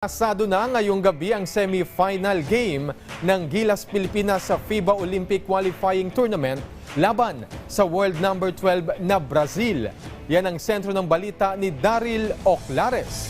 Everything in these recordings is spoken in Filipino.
Asado na ngayong gabi ang semi-final game ng Gilas Pilipinas sa FIBA Olympic Qualifying Tournament laban sa world number 12 na Brazil. Yan ang sentro ng balita ni Daryl Oclares.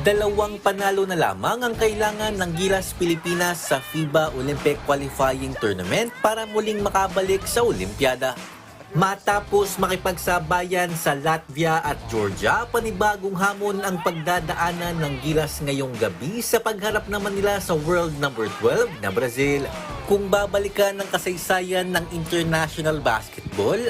Dalawang panalo na lamang ang kailangan ng Gilas Pilipinas sa FIBA Olympic Qualifying Tournament para muling makabalik sa Olimpiada. Matapos makipagsabayan sa Latvia at Georgia, panibagong hamon ang pagdadaanan ng Gilas ngayong gabi sa pagharap naman nila sa world number 12 na Brazil. Kung babalikan ng kasaysayan ng international basketball,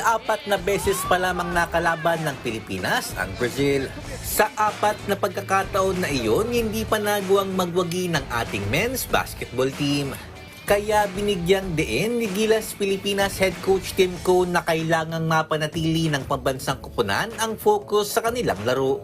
apat na beses pa lamang nakalaban ng Pilipinas ang Brazil. Sa apat na pagkakataon na iyon, hindi pa nagawang magwagi ng ating men's basketball team. Kaya binigyang diin ni Gilas Pilipinas head coach Tim Cone na kailangang mapanatili ng pambansang kupunan ang focus sa kanilang laro.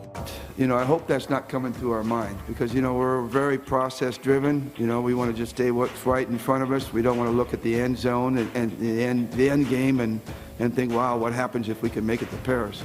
You know, I hope that's not coming through our mind because, you know, we're very process driven. You know, we want to just stay what's right in front of us. We don't want to look at the end zone and, and the, end, the end game and, and think, wow, what happens if we can make it to Paris?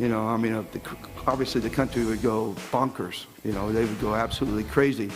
You know, I mean, uh, the, obviously the country would go bonkers. You know, they would go absolutely crazy.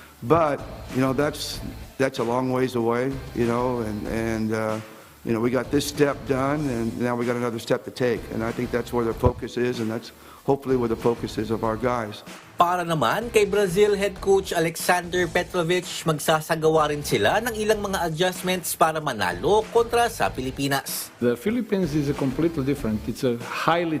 But, you know, that's, that's a long ways away, you know, and, and uh, you know, we got this step done, and now we got another step to take. And I think that's where the focus is, and that's hopefully where the focus is of our guys. Para naman kay Brazil head coach Alexander Petrovic, magsasagawa rin sila ng ilang mga adjustments para manalo kontra sa Pilipinas. The Philippines is a completely different. It's a highly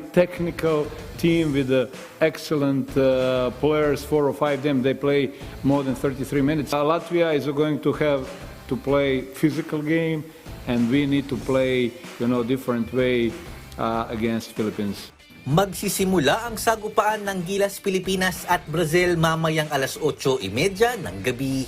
technical team with uh, excellent uh, players, four or five of them. They play more than 33 minutes. Uh, Latvia is going to have to play physical game, and we need to play, you know, different way uh, against Philippines. Magsisimula ang sagupaan ng Gilas Pilipinas at Brazil mamayang alas 8.30 ng gabi.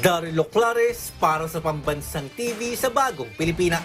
Daryl Clares para sa Pambansang TV sa Bagong Pilipinas.